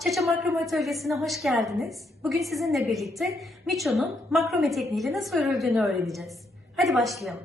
Çaça Makrome Atölyesi'ne hoş geldiniz. Bugün sizinle birlikte Miço'nun makrome tekniğiyle nasıl örüldüğünü öğreneceğiz. Hadi başlayalım.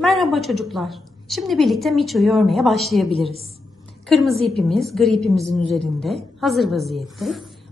Merhaba çocuklar. Şimdi birlikte Miço'yu örmeye başlayabiliriz. Kırmızı ipimiz gri ipimizin üzerinde hazır vaziyette.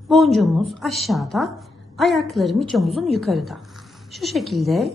Boncuğumuz aşağıda, ayakları Miço'muzun yukarıda. Şu şekilde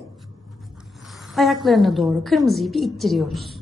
ayaklarına doğru kırmızı ipi ittiriyoruz.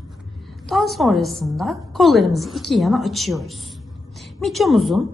Daha sonrasında kollarımızı iki yana açıyoruz. Miço'muzun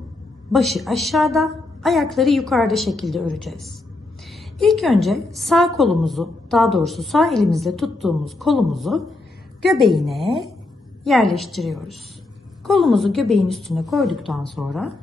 başı aşağıda, ayakları yukarıda şekilde öreceğiz. İlk önce sağ kolumuzu, daha doğrusu sağ elimizle tuttuğumuz kolumuzu göbeğine yerleştiriyoruz. Kolumuzu göbeğin üstüne koyduktan sonra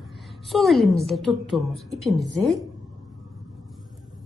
sol elimizle tuttuğumuz ipimizi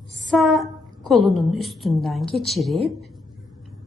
sağ kolunun üstünden geçirip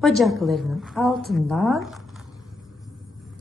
bacaklarının altından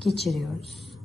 geçiriyoruz.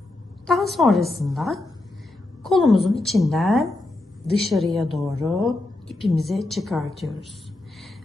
Daha sonrasında kolumuzun içinden dışarıya doğru ipimizi çıkartıyoruz.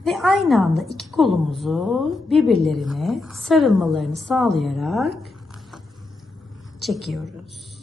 Ve aynı anda iki kolumuzu birbirlerine sarılmalarını sağlayarak çekiyoruz.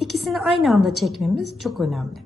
İkisini aynı anda çekmemiz çok önemli.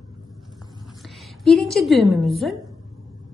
Birinci düğümümüzün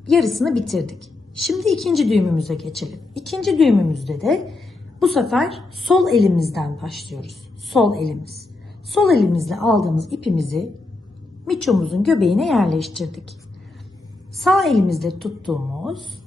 yarısını bitirdik. Şimdi ikinci düğümümüze geçelim. İkinci düğümümüzde de bu sefer sol elimizden başlıyoruz. Sol elimiz. Sol elimizle aldığımız ipimizi miçomuzun göbeğine yerleştirdik. Sağ elimizle tuttuğumuz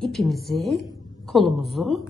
ipimizi, kolumuzu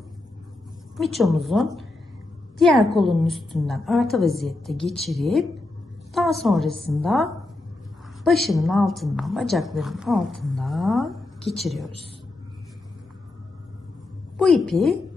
miçomuzun diğer kolunun üstünden arta vaziyette geçirip daha sonrasında başının altından, bacakların altından geçiriyoruz. Bu ipi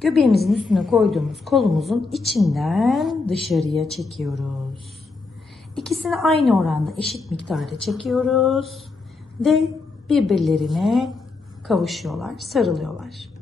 göbeğimizin üstüne koyduğumuz kolumuzun içinden dışarıya çekiyoruz. İkisini aynı oranda eşit miktarda çekiyoruz ve birbirlerine kavuşuyorlar, sarılıyorlar.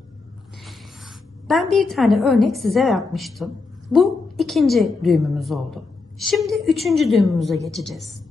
Ben bir tane örnek size yapmıştım. Bu ikinci düğümümüz oldu. Şimdi üçüncü düğümümüze geçeceğiz.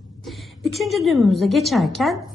Üçüncü düğümümüze geçerken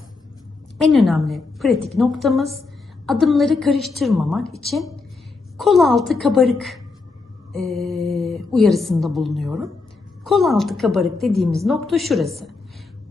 en önemli pratik noktamız adımları karıştırmamak için kol altı kabarık e, uyarısında bulunuyorum. Kol altı kabarık dediğimiz nokta şurası.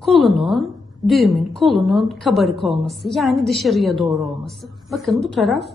Kolunun, düğümün kolunun kabarık olması yani dışarıya doğru olması. Bakın bu taraf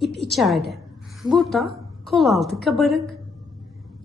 ip içeride. Burada kol altı kabarık,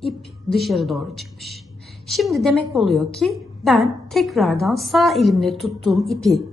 ip dışarı doğru çıkmış. Şimdi demek oluyor ki ben tekrardan sağ elimle tuttuğum ipi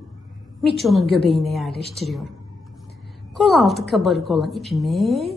miçonun göbeğine yerleştiriyorum. Kol altı kabarık olan ipimi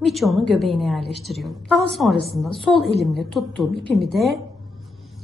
miçonun göbeğine yerleştiriyorum. Daha sonrasında sol elimle tuttuğum ipimi de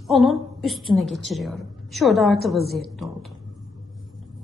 onun üstüne geçiriyorum. Şurada artı vaziyette oldu.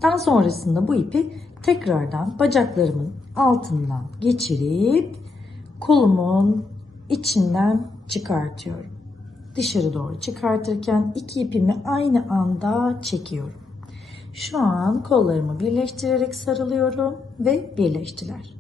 Daha sonrasında bu ipi tekrardan bacaklarımın altından geçirip kolumun içinden çıkartıyorum. Dışarı doğru çıkartırken iki ipimi aynı anda çekiyorum. Şu an kollarımı birleştirerek sarılıyorum ve birleştiler.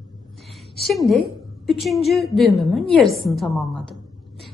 Şimdi üçüncü düğümümün yarısını tamamladım.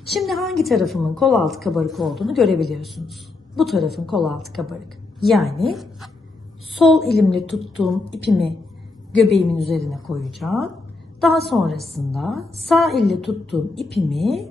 Şimdi hangi tarafımın kol altı kabarık olduğunu görebiliyorsunuz. Bu tarafın kol altı kabarık. Yani sol elimle tuttuğum ipimi göbeğimin üzerine koyacağım. Daha sonrasında sağ elle tuttuğum ipimi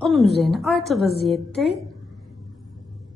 onun üzerine artı vaziyette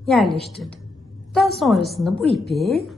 yerleştirdim. Daha sonrasında bu ipi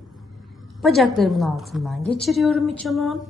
bacaklarımın altından geçiriyorum miçonun.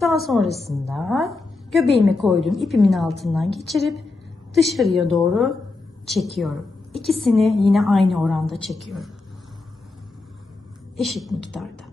Daha sonrasında göbeğime koyduğum ipimin altından geçirip dışarıya doğru çekiyorum. İkisini yine aynı oranda çekiyorum. Eşit miktarda.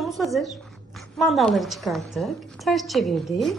Miçomuz hazır. Mandalları çıkarttık. Ters çevirdik.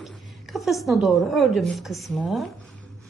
Kafasına doğru ördüğümüz kısmı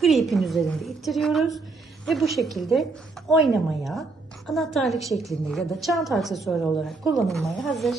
gri ipin üzerinde ittiriyoruz. Ve bu şekilde oynamaya, anahtarlık şeklinde ya da çanta aksesuarı olarak kullanılmaya hazır.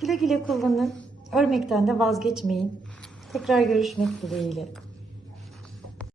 Güle güle kullanın. Örmekten de vazgeçmeyin. Tekrar görüşmek dileğiyle.